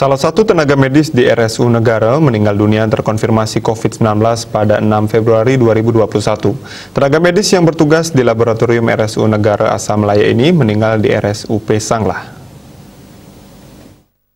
Salah satu tenaga medis di RSU Negara meninggal dunia terkonfirmasi COVID-19 pada 6 Februari 2021. Tenaga medis yang bertugas di laboratorium RSU Negara Asam Melaya ini meninggal di RSUP Sanglah.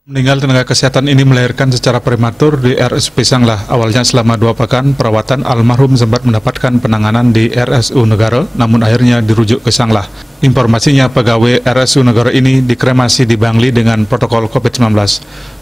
Meninggal tenaga kesehatan ini melahirkan secara prematur di RSUP Sanglah. Awalnya selama dua pekan, perawatan almarhum sempat mendapatkan penanganan di RSU Negara, namun akhirnya dirujuk ke Sanglah. Informasinya pegawai RSU Negara ini dikremasi di Bangli dengan protokol COVID-19.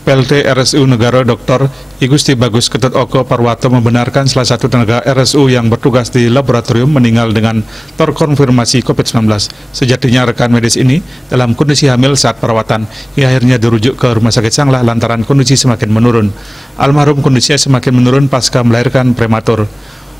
PLT RSU Negara Dr. Igusti Bagus Ketut Oko Parwato membenarkan salah satu tenaga RSU yang bertugas di laboratorium meninggal dengan terkonfirmasi COVID-19. Sejatinya rekan medis ini dalam kondisi hamil saat perawatan, ia akhirnya dirujuk ke rumah sakit Sanglah lantaran kondisi semakin menurun. Almarhum kondisinya semakin menurun pasca melahirkan prematur.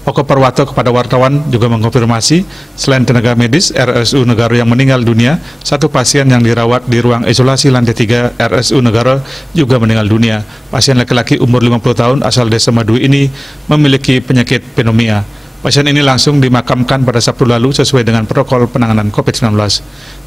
Oko Perwato kepada wartawan juga mengkonfirmasi selain tenaga medis RSU Negara yang meninggal dunia, satu pasien yang dirawat di ruang isolasi lantai 3 RSU Negara juga meninggal dunia. Pasien laki-laki umur 50 tahun asal desa Madu ini memiliki penyakit pneumonia. Pasien ini langsung dimakamkan pada Sabtu lalu sesuai dengan protokol penanganan COVID-19.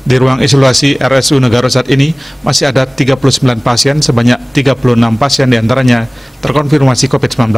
Di ruang isolasi RSU Negara saat ini masih ada 39 pasien, sebanyak 36 pasien di antaranya terkonfirmasi COVID-19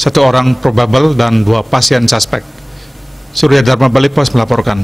satu orang probable dan dua pasien suspek. Surya Dharma Bali Pos melaporkan.